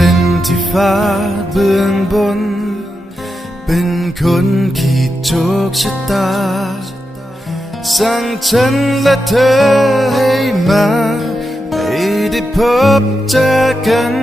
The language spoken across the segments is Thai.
เป็นที่ฟ้าเบื้องบน เป็นคนขีดโชคชะตา สั่งฉันและเธอให้มาให้ได้พบเจอกัน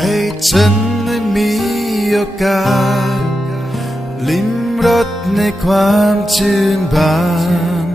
ให้ฉันได้มีโอกาส ลิ้มรสในความชื่นบาน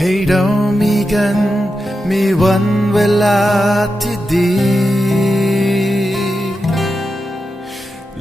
ให้เรามีกัน มีวันเวลาที่ดี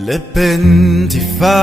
และเป็นที่ฟ้า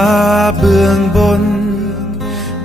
เบื้องบน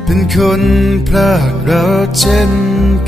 เป็นคนพรากเราเช่น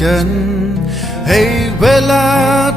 กัน ให้เวลา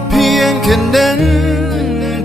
เพียงแค่นั้น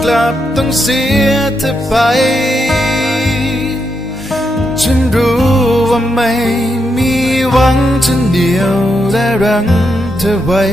กลับต้องเสียเธอไป ฉันรู้ว่าไม่มีหวังฉันเดียวและรัง เธอไว้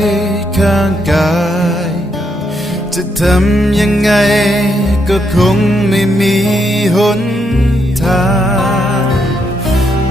ข้างกาย จะทำยังไงก็คงไม่มีหนทาง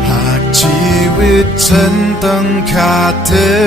หากชีวิตฉันต้องขาดเธอ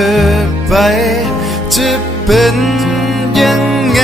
ไป จะเป็นยังไง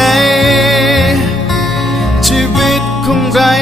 ชีวิตคงไร้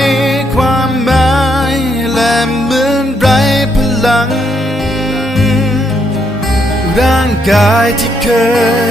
กายที่เค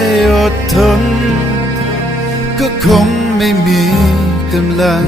ยอดทน ก็คงไม่มีกำลัง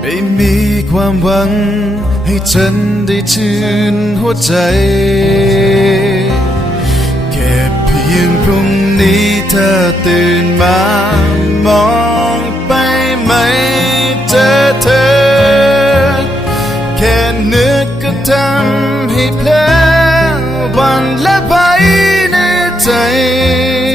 ไม่มีความหวัง ให้ฉันได้ชื่นหัวใจ แค่เพียงพรุ่งนี้เธอตื่นมามองไปไม่เจอเธอ แค่นึกก็ทำให้เพลวันและไปใน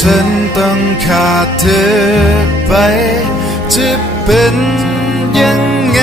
ฉันต้องขาดเธอไปจะเป็นยังไง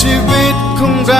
ชีวิตคงไร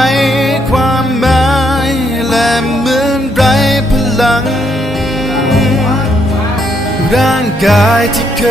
ความหมายและเหมือนไรพลัง ร่างกายที่เค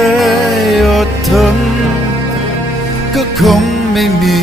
ยอดทนก็คงไม่มี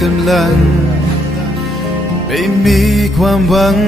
กำลัง ไม่มีความหวัง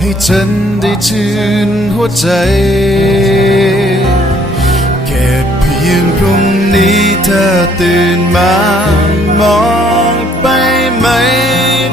ให้ฉันได้ชื่นหัวใจ แค่เพียงพรุ่งนี้เธอตื่นมามองไปไม่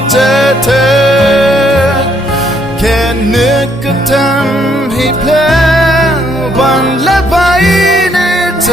เจอเธอ แค่นึกก็ทำให้เพลหวันและไปในใจ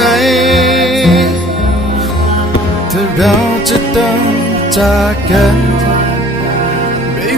ถ้าเราจะต้องจากกัน